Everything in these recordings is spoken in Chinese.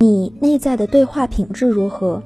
你内在的对话品质如何？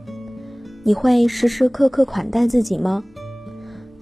你会时时刻刻款待自己吗？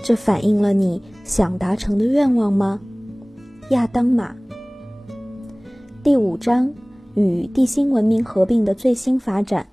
这反映了你想达成的愿望吗？亚当马。第五章与地心文明合并的最新发展。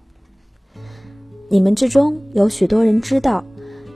你们之中有许多人知道，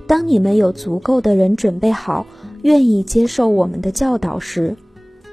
当你们有足够的人准备好，愿意接受我们的教导时，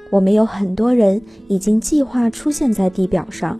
我们有很多人已经计划出现在地表上。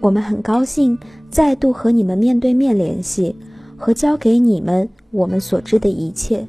我们很高兴再度和你们面对面联系，和教给你们我们所知的一切。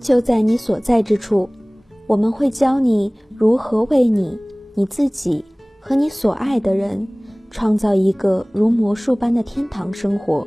就在你所在之处，我们会教你如何为你、你自己和你所爱的人创造一个如魔术般的天堂生活。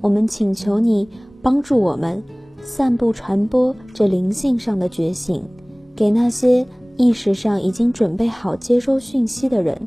我们请求你帮助我们散布、传播这灵性上的觉醒，给那些意识上已经准备好接收讯息的人，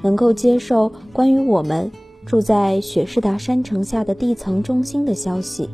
能够接受关于我们住在雪士达山城下的地层中心的消息。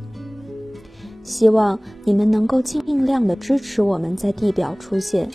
希望你们能够尽量的支持我们在地表出现。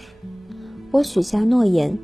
我许下诺言，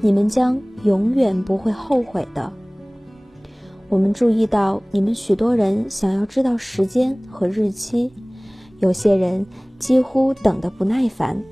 你们将永远不会后悔的。我们注意到你们许多人想要知道时间和日期，有些人几乎等得不耐烦。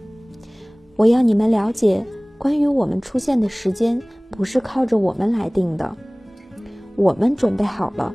我要你们了解，关于我们出现的时间不是靠着我们来定的。我们准备好了，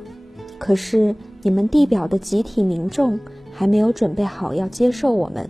可是你们地表的集体民众。还没有准备好要接受我们，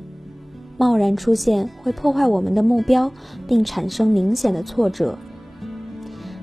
贸然出现会破坏我们的目标，并产生明显的挫折。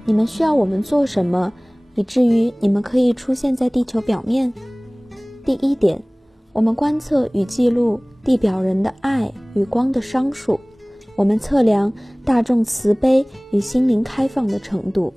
你们需要我们做什么，以至于你们可以出现在地球表面？第一点，我们观测与记录地表人的爱与光的商数，我们测量大众慈悲与心灵开放的程度。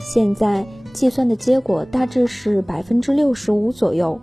现在计算的结果大致是百分之六十五左右。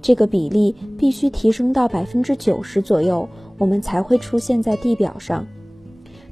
这个比例必须提升到百分之九十左右，我们才会出现在地表上。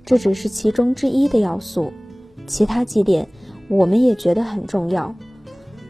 这只是其中之一的要素，其他几点我们也觉得很重要。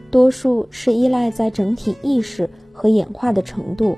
多数是依赖在整体意识和演化的程度、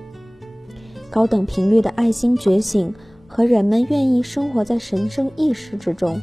高等频率的爱心觉醒和人们愿意生活在神圣意识之中。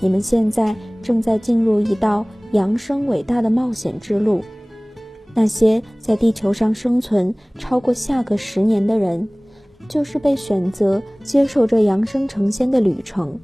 你们现在正在进入一道扬升伟大的冒险之路。那些在地球上生存超过下个十年的人，就是被选择接受这扬升成仙的旅程。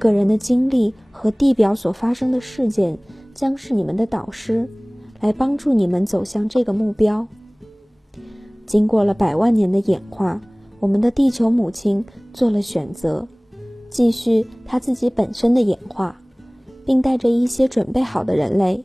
个人的经历和地表所发生的事件，将是你们的导师，来帮助你们走向这个目标。经过了百万年的演化，我们的地球母亲做了选择，继续她自己本身的演化，并带着一些准备好的人类。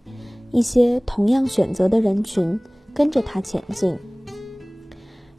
一些同样选择的人群跟着他前进，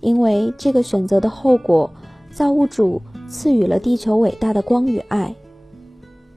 因为这个选择的后果，造物主赐予了地球伟大的光与爱。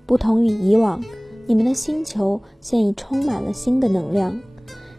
不同于以往，你们的星球现已充满了新的能量，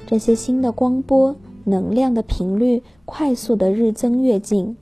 这些新的光波能量的频率快速的日增月进。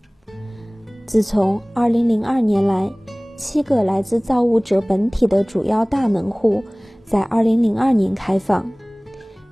自从2002年来，七个来自造物者本体的主要大门户在2002年开放。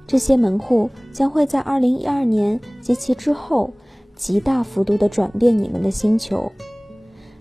这些门户将会在二零一二年及其之后极大幅度的转变你们的星球。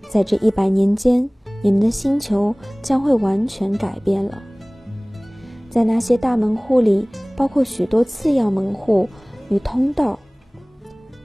在这一百年间，你们的星球将会完全改变了。在那些大门户里，包括许多次要门户与通道。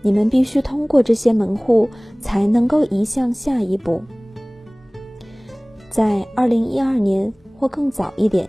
你们必须通过这些门户，才能够移向下一步。在二零一二年或更早一点。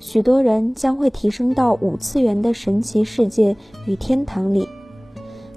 许多人将会提升到五次元的神奇世界与天堂里。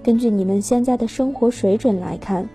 根据你们现在的生活水准来看，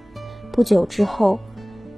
不久之后，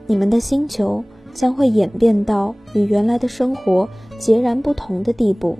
你们的星球将会演变到与原来的生活截然不同的地步。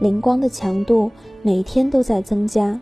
灵光的强度每天都在增加，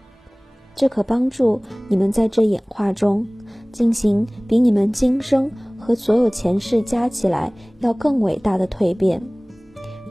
这可帮助你们在这演化中进行比你们今生和所有前世加起来要更伟大的蜕变。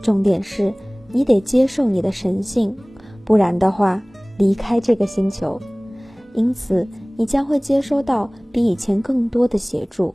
重点是，你得接受你的神性，不然的话，离开这个星球。因此，你将会接收到比以前更多的协助。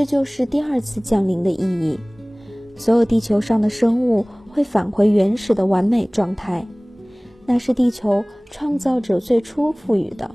这就是第二次降临的意义。所有地球上的生物会返回原始的完美状态，那是地球创造者最初赋予的。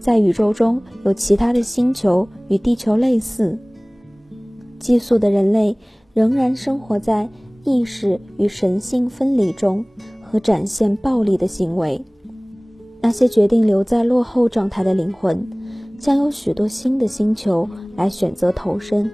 在宇宙中有其他的星球与地球类似。寄宿的人类仍然生活在意识与神性分离中，和展现暴力的行为。那些决定留在落后状态的灵魂，将有许多新的星球来选择投身。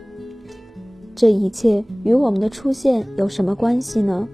这一切与我们的出现有什么关系呢？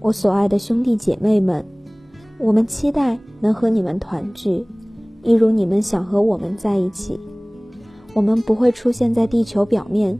我所爱的兄弟姐妹们，我们期待能和你们团聚，一如你们想和我们在一起。我们不会出现在地球表面，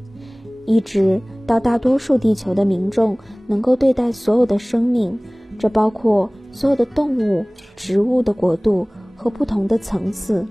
一直到大多数地球的民众能够对待所有的生命，这包括所有的动物、植物的国度和不同的层次，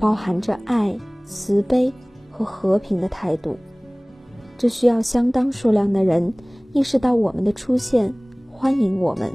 包含着爱、慈悲和和平的态度。这需要相当数量的人意识到我们的出现，欢迎我们。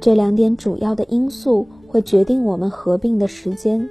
这两点主要的因素会决定我们合并的时间。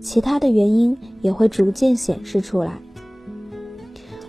其他的原因也会逐渐显示出来。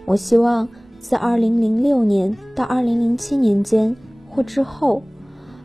我希望自2006年到2007年间或之后，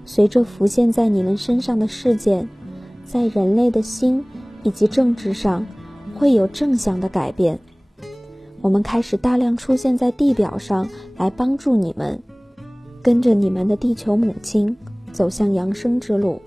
随着浮现在你们身上的事件，在人类的心以及政治上会有正向的改变。我们开始大量出现在地表上来帮助你们，跟着你们的地球母亲走向扬升之路。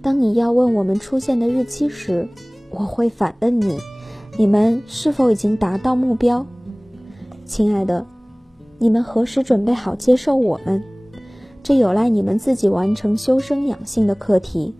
当你要问我们出现的日期时，我会反问你：你们是否已经达到目标？亲爱的，你们何时准备好接受我们？这有赖你们自己完成修身养性的课题，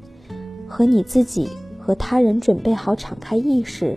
和你自己和他人准备好敞开意识，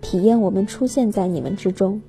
体验我们出现在你们之中。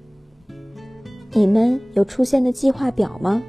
你们有出现的计划表吗？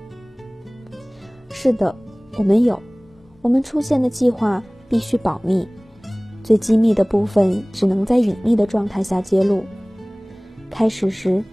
是的，我们有。我们出现的计划。必须保密，最机密的部分只能在隐秘的状态下揭露。开始时，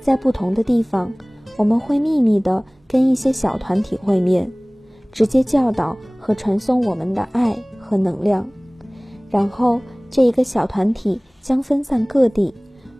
在不同的地方，我们会秘密地跟一些小团体会面，直接教导和传送我们的爱和能量。然后，这一个小团体将分散各地，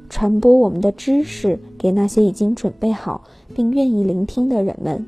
传播我们的知识给那些已经准备好并愿意聆听的人们。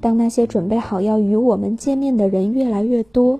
当那些准备好要与我们见面的人越来越多，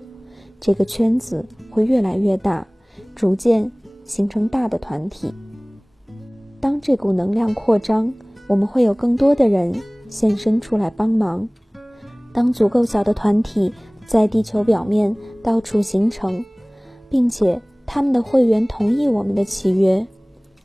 这个圈子会越来越大，逐渐形成大的团体。当这股能量扩张，我们会有更多的人现身出来帮忙。当足够小的团体在地球表面到处形成，并且他们的会员同意我们的契约，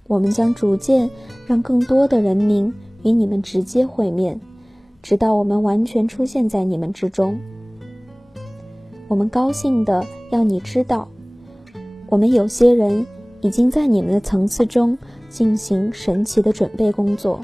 我们将逐渐让更多的人民与你们直接会面。直到我们完全出现在你们之中，我们高兴的要你知道，我们有些人已经在你们的层次中进行神奇的准备工作。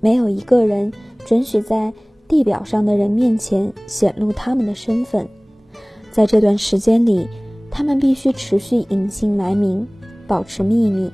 没有一个人准许在地表上的人面前显露他们的身份，在这段时间里，他们必须持续隐姓埋名，保持秘密，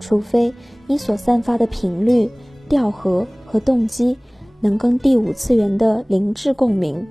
除非你所散发的频率、调和和动机。能跟第五次元的灵智共鸣，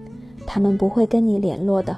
他们不会跟你联络的。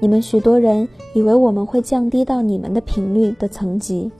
你们许多人以为我们会降低到你们的频率的层级，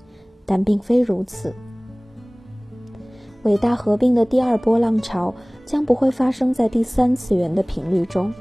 但并非如此。伟大合并的第二波浪潮将不会发生在第三次元的频率中。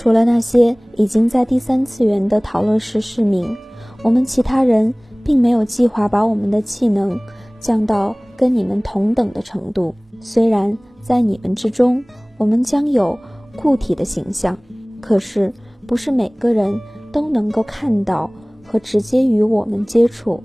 除了那些已经在第三次元的讨论时市民，我们其他人并没有计划把我们的气能降到。跟你们同等的程度，虽然在你们之中，我们将有固体的形象，可是不是每个人都能够看到和直接与我们接触。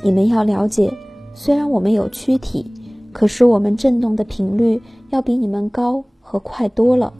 你们要了解，虽然我们有躯体，可是我们震动的频率要比你们高和快多了，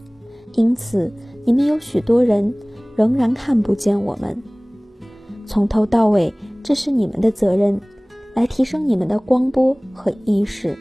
因此你们有许多人仍然看不见我们。从头到尾，这是你们的责任。来提升你们的光波和意识，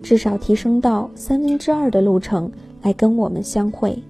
至少提升到三分之二的路程来跟我们相会。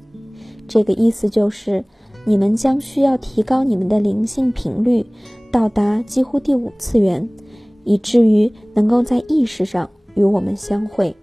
这个意思就是，你们将需要提高你们的灵性频率，到达几乎第五次元，以至于能够在意识上与我们相会。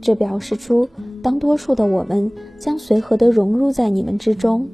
这表示出，当多数的我们将随和地融入在你们之中。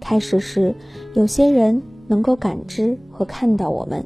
开始时，有些人能够感知和看到我们。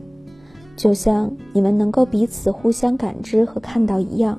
就像你们能够彼此互相感知和看到一样，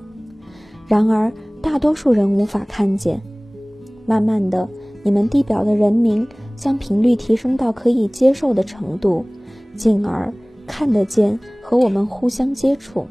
然而大多数人无法看见。慢慢的，你们地表的人民将频率提升到可以接受的程度，进而看得见和我们互相接触。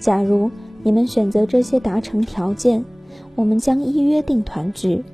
假如你们选择这些达成条件，我们将依约定团聚，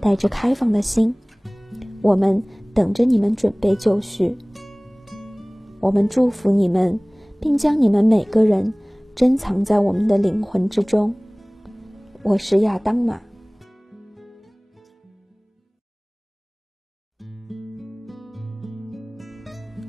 带着开放的心，我们等着你们准备就绪。我们祝福你们，并将你们每个人珍藏在我们的灵魂之中。我是亚当玛。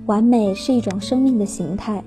完美是一种生命的形态，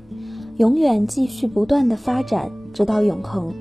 永远继续不断的发展，直到永恒。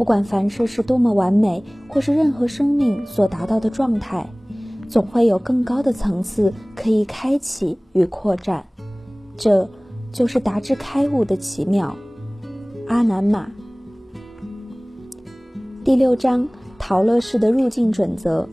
不管凡事是多么完美，或是任何生命所达到的状态，总会有更高的层次可以开启与扩展。这就是达至开悟的奇妙。阿南玛第六章陶乐士的入境准则。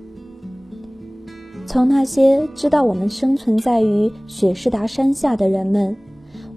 从那些知道我们生存在于雪士达山下的人们，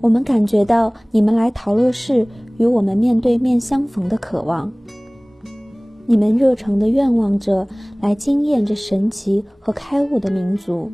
我们感觉到你们来陶乐士与我们面对面相逢的渴望。你们热诚地愿望着来惊艳这神奇和开悟的民族。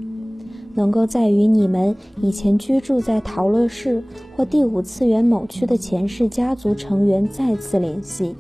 能够在与你们以前居住在陶乐市或第五次元某区的前世家族成员再次联系。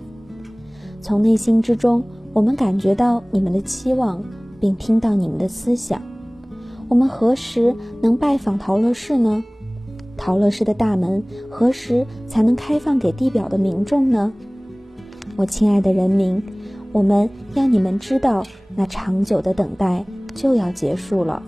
从内心之中，我们感觉到你们的期望，并听到你们的思想。我们何时能拜访陶乐市呢？陶乐市的大门何时才能开放给地表的民众呢？我亲爱的人民，我们要你们知道，那长久的等待就要结束了。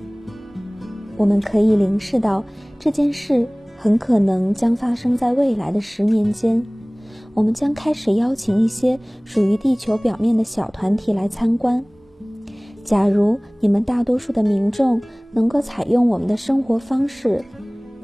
我们可以凝视到这件事很可能将发生在未来的十年间。我们将开始邀请一些属于地球表面的小团体来参观。假如你们大多数的民众能够采用我们的生活方式，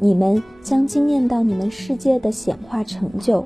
你们将惊艳到你们世界的显化成就。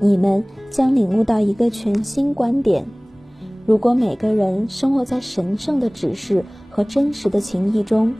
你们将领悟到一个全新观点：如果每个人生活在神圣的指示和真实的情谊中。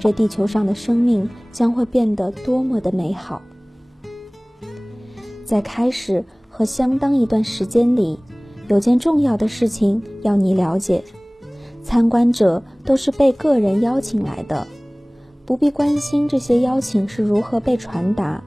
这地球上的生命将会变得多么的美好！在开始和相当一段时间里，有件重要的事情要你了解：参观者都是被个人邀请来的，不必关心这些邀请是如何被传达。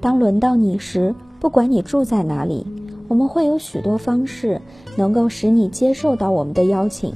当轮到你时，不管你住在哪里，我们会有许多方式能够使你接受到我们的邀请。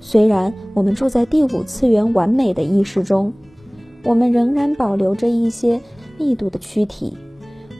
虽然我们住在第五次元完美的意识中，我们仍然保留着一些密度的躯体。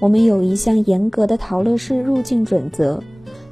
我们有一项严格的陶乐式入境准则，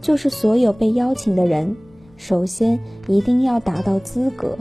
就是所有被邀请的人，首先一定要达到资格。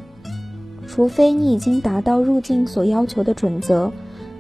除非你已经达到入境所要求的准则，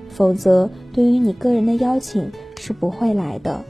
否则对于你个人的邀请是不会来的。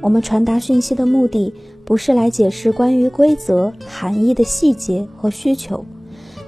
我们传达讯息的目的。不是来解释关于规则含义的细节和需求。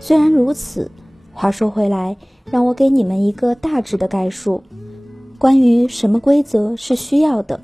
虽然如此，话说回来，让我给你们一个大致的概述：关于什么规则是需要的。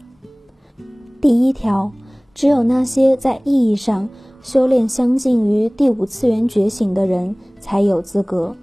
第一条，只有那些在意义上修炼相近于第五次元觉醒的人才有资格。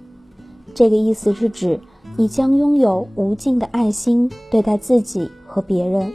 这个意思是指你将拥有无尽的爱心对待自己和别人。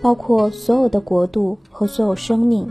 包括所有的国度和所有生命，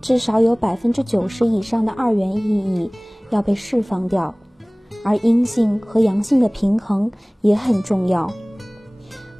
至少有百分之九十以上的二元意义要被释放掉，而阴性和阳性的平衡也很重要。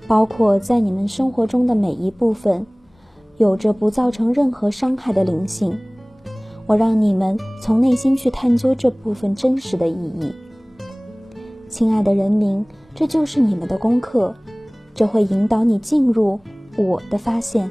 包括在你们生活中的每一部分，有着不造成任何伤害的灵性。我让你们从内心去探究这部分真实的意义。亲爱的人民，这就是你们的功课，这会引导你进入。我的发现，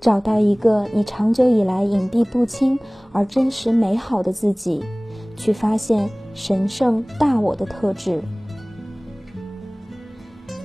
找到一个你长久以来隐蔽不清而真实美好的自己，去发现神圣大我的特质。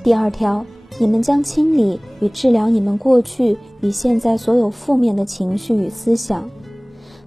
第二条，你们将清理与治疗你们过去与现在所有负面的情绪与思想，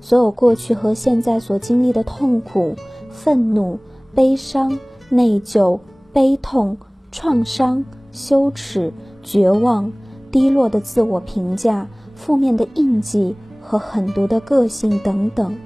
所有过去和现在所经历的痛苦、愤怒、悲伤、内疚、悲痛、创伤、羞耻、绝望。低落的自我评价、负面的印记和狠毒的个性等等，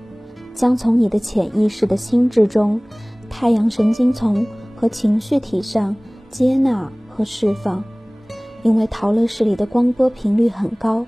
将从你的潜意识的心智中、太阳神经丛和情绪体上接纳和释放。因为陶乐室里的光波频率很高，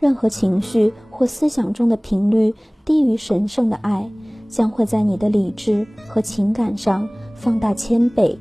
任何情绪或思想中的频率低于神圣的爱，将会在你的理智和情感上放大千倍。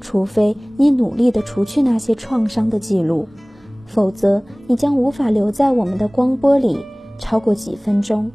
除非你努力地除去那些创伤的记录，否则你将无法留在我们的光波里超过几分钟。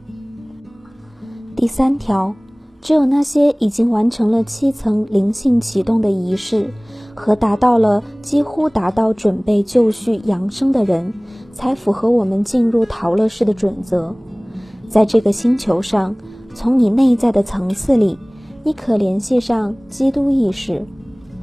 第三条，只有那些已经完成了七层灵性启动的仪式和达到了几乎达到准备就绪扬升的人，才符合我们进入陶乐式的准则。在这个星球上，从你内在的层次里，你可联系上基督意识。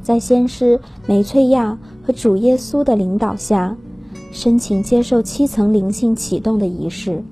在先师梅翠亚和主耶稣的领导下，申请接受七层灵性启动的仪式。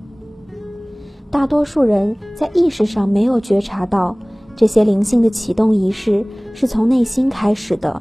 大多数人在意识上没有觉察到这些灵性的启动仪式是从内心开始的。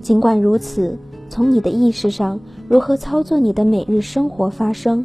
尽管如此，从你的意识上如何操作你的每日生活发生，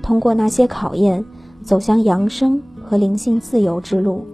通过那些考验，走向扬升和灵性自由之路。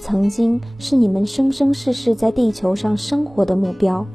曾经是你们生生世世在地球上生活的目标。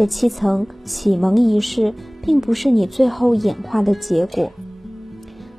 这七层启蒙仪式并不是你最后演化的结果。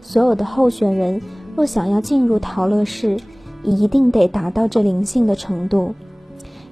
所有的候选人若想要进入陶乐室，一定得达到这灵性的程度。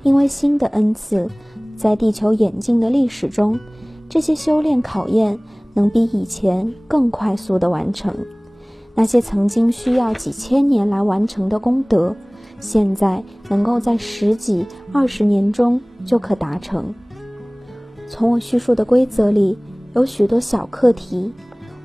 因为新的恩赐在地球演进的历史中，这些修炼考验能比以前更快速地完成。那些曾经需要几千年来完成的功德。现在能够在十几、二十年中就可达成。从我叙述的规则里有许多小课题，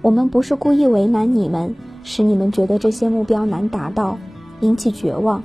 我们不是故意为难你们，使你们觉得这些目标难达到，引起绝望。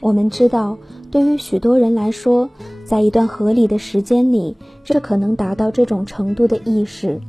我们知道，对于许多人来说，在一段合理的时间里，这可能达到这种程度的意识。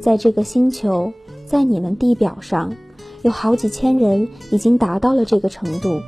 在这个星球，在你们地表上，有好几千人已经达到了这个程度。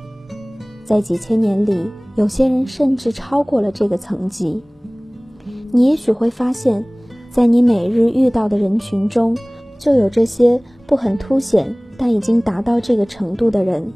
在几千年里，有些人甚至超过了这个层级。你也许会发现，在你每日遇到的人群中，就有这些不很凸显但已经达到这个程度的人。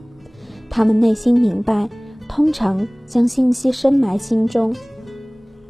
他们内心明白，通常将信息深埋心中。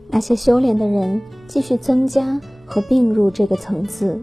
那些修炼的人继续增加和并入这个层次。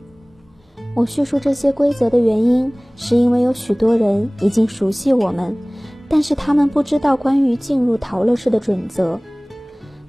我叙述这些规则的原因，是因为有许多人已经熟悉我们。但是他们不知道关于进入陶乐室的准则。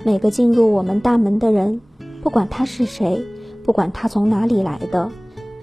每个进入我们大门的人，不管他是谁，不管他从哪里来的，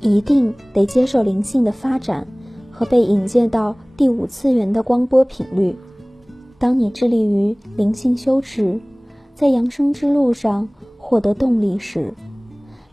一定得接受灵性的发展和被引荐到第五次元的光波频率。当你致力于灵性修持，在扬升之路上获得动力时，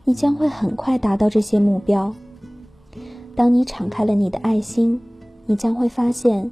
你将会很快达到这些目标。当你敞开了你的爱心，你将会发现。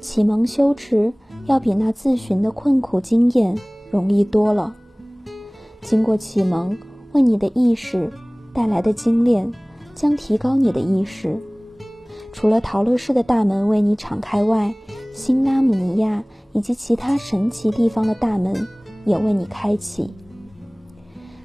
启蒙修持要比那自寻的困苦经验容易多了。经过启蒙为你的意识带来的精炼，将提高你的意识。除了陶乐士的大门为你敞开外，新拉姆尼亚以及其他神奇地方的大门也为你开启。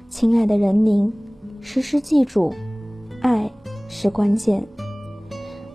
亲爱的人民，时时记住，爱是关键。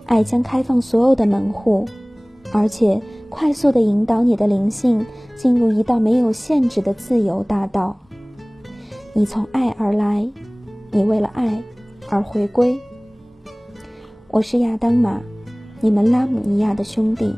爱将开放所有的门户。而且快速地引导你的灵性进入一道没有限制的自由大道。你从爱而来，你为了爱而回归。我是亚当玛，你们拉姆尼亚的兄弟。